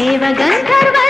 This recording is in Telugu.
దేవగంధర్వ